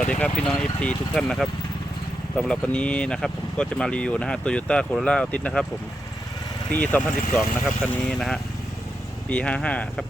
วัสดีครับพี่น้อง FT ทุกท่านนะครับสำหรับวันนี้นะครับ ผมก็จะมารีวิวนะฮะ Toyota Corolla Altis นะครับ ผมปี 2012 นะครับคันนี้นะฮะปี 55 ครับ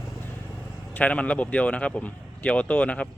ใช้น้ำมันระบบเดียวนะครับ ผมเกียร์ออโต้นะครับ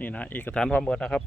นี่นะเอกสารพร้อมหมดนะครับ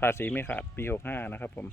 ภาษีไม่ขาดปี 65 นะครับ ผม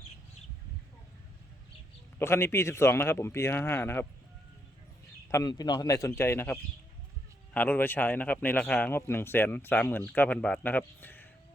รถคันนี้ปี 12 นะครับ ผมปี 55 นะครับท่านพี่น้องท่านใดสนใจนะครับ หารถไว้ใช้นะครับ ในราคางบ1นึ่งแสนสามหมื่นเก้าพันบาทนะครับ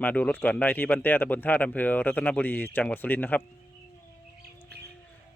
มาดูรถก่อนได้ที่บ้านแต้ตำบลท่าอำเภอรัตนบุรีจังหวัดสุรินทร์นะครับ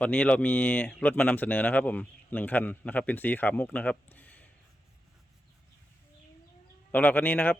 วันนี้เรามีรถมานำเสนอนะครับ ผมหนึ่งคันนะครับ เป็นสีขาวมุกนะครับสำหรับคันนี้นะครับ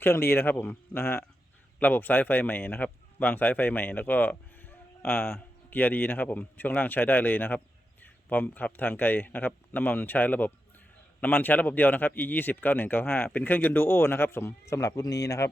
เครื่องดีนะครับ ผมนะฮะระบบสายไฟใหม่นะครับ วางสายไฟใหม่แล้วก็เกียร์ดีนะครับ ผมช่วงล่างใช้ได้เลยนะครับ พร้อมขับทางไกลนะครับ น้ำมันใช้ระบบ น้ำมันใช้ระบบเดียวนะครับ e 2 0 9 1 9 5เป็นเครื่องยนต์ดูโอนะครับสมสำหรับรุ่นนี้นะครับ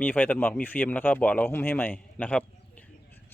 มีไฟตัดหมอกมีฟิล์มแล้วก็เบาะเราหุ้มให้ใหม่นะครับ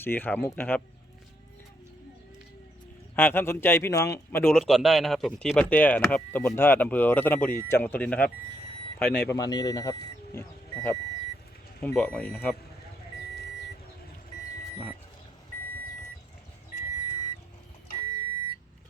สีขาวมุกนะครับ หากท่านสนใจพี่น้องมาดูรถก่อนได้นะครับ ผมที่บ้านแต้นะครับตำบลท่าอำเภอรัตนบุรีจังหวัดสุรินทร์นะครับ ภายในประมาณนี้เลยนะครับนี่นะครับหุ้มเบาะใหม่นะครับ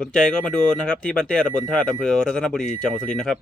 สนใจก็มาดูนะครับที่บ้านเต้ตำบลท่าอำเภอรัตนบุรีจังหวัดสุรินทร์นะครับ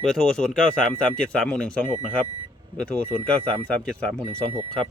เบอร์โทร 0 9 3 3 7 3 6 1 2 6 นะครับ เบอร์โทร 0 9 3 3 7 3 6 1 2 6 ครับ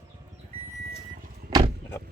นะครับ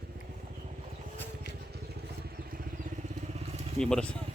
มีมอเตอร์ไซค์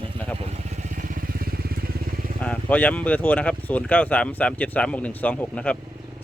นี่นะครับผมอ่าขอย้ำเบอร์โทรนะครับ 0 9 3 3 7 3 6 1 2 6 นะครับ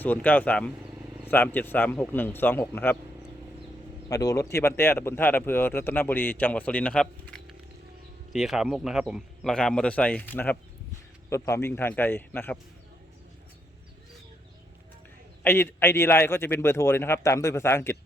0 9 3 3 7 3 6 1 2 6 นะครับ มาดูรถที่บ้านแต้ตำบลท่าอำเภอรัตนบุรีจังหวัดสุรินทร์นะครับ สีขาวมุกนะครับ ผม ราคามอเตอร์ไซค์นะครับ รถพร้อมวิ่งทางไกลนะครับไอไอดีไลน์ก็จะเป็นเบอร์โทรเลยนะครับ ตามด้วยภาษาอังกฤษ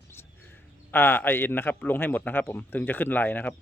R I N นะครับ ลงให้หมดนะครับ ผม ถึงจะขึ้นไลน์นะครับ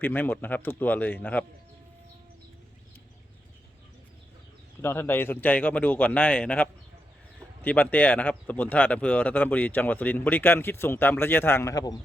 พิมพ์ให้หมดนะครับ ทุกตัวเลยนะครับพี่น้องท่านใดสนใจก็มาดูก่อนได้นะครับ ที่บ้านแต้นะครับตำบลท่าอำเภอรัตนบุรีจังหวัดสุรินทร์บริการคิดส่งตามระยะทางนะครับผม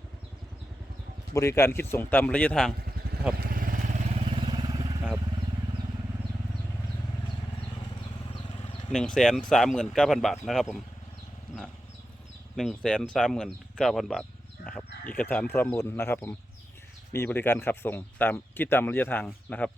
บริการคิดส่งตามระยะทางนะครับนะครับหนึ่งแสนสามหมื่นเก้าพันบาทนะครับผมหนึ่งแสนสามหมื่นเก้าพันบาทนะครับเอกสารพร้อมมูลนะครับ ผมมีบริการขับส่งตามคิดตามระยะทางนะครับ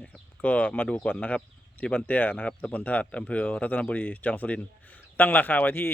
นี่ครับก็มาดูก่อนนะครับ ที่บ้านแต้นะครับตำบลธาตุอำเภอรัตนบุรีจังหวัดสุรินทร์ตั้งราคาไว้ที่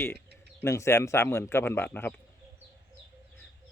หนึ่งแสนสามหมื่นเก้าพันบาทนะครับ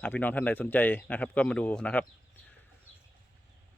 หากพี่น้องท่านใดสนใจนะครับ ก็มาดูนะครับ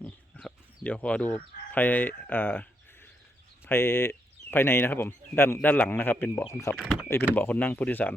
นี่นะครับ เดี๋ยวขอดูภายอ่าภายภายในนะครับ ผม ด้านด้านหลังนะครับ เป็นเบาะคนขับไอ้เป็นเบาะคนนั่งผู้โดยสาร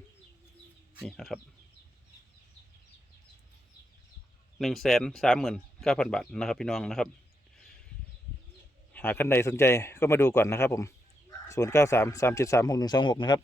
นี่นะครับหนึ่งแสนสามหมื่นเก้าพันบาทนะครับ พี่น้องนะครับ หากท่านใดสนใจก็มาดูก่อนนะครับผม0 9 3 3 7 3 6 1 2 6นะครับ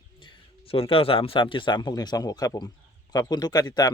0 9 3 3 7 3 6 1 2 6ครับผมขอบคุณทุกการติดตาม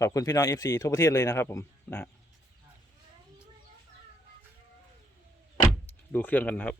ขอบคุณพี่น้อง FC ทั่วประเทศเลยนะครับผมนะ ดูเครื่องกันนะครับ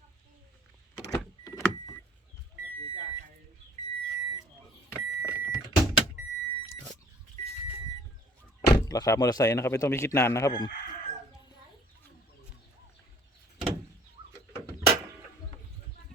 ราคามอเตอร์ไซค์นะครับ ไม่ต้องไปคิดนานนะครับผม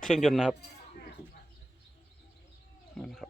เครื่องยนต์นะครับนั่นะครับ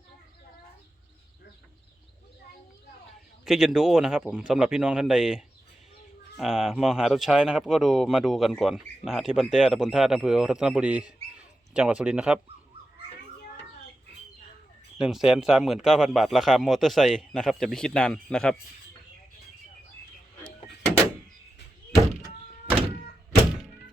เครื่องยนต์ดูโอนะครับ ผมสำหรับพี่น้องท่านใดอมองหารถใช้นะครับ ก็ดูมาดูกันก่อนนะฮะที่บันเต้ตำบลท่าอำเภอรัตนบุรีจังหวัดสุรินทร์นะครับหนึ่งแสนสามหมื่นเก้าพันบาท ราคามอเตอร์ไซค์นะครับ จะไม่คิดนานนะครับ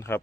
นะครับ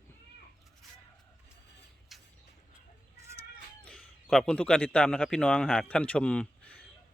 ขอบคุณทุกการติดตามนะครับ พี่น้องหากท่านชม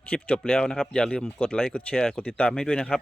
คลิปจบแล้วนะครับ อย่าลืมกดไลค์กดแชร์กดติดตามให้ด้วยนะครับ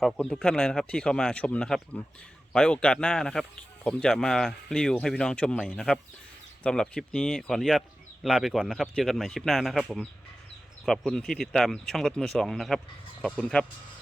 ขอบคุณทุกท่านเลยนะครับ ที่เข้ามาชมนะครับ ไว้โอกาสหน้านะครับ ผมจะมารีวิวให้พี่น้องชมใหม่นะครับสำหรับคลิปนี้ขออนุญาตลาไปก่อนนะครับ เจอกันใหม่คลิปหน้านะครับ ผมขอบคุณที่ติดตามช่องรถมือสองนะครับ ขอบคุณครับ